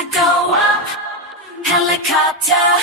I go up, helicopter.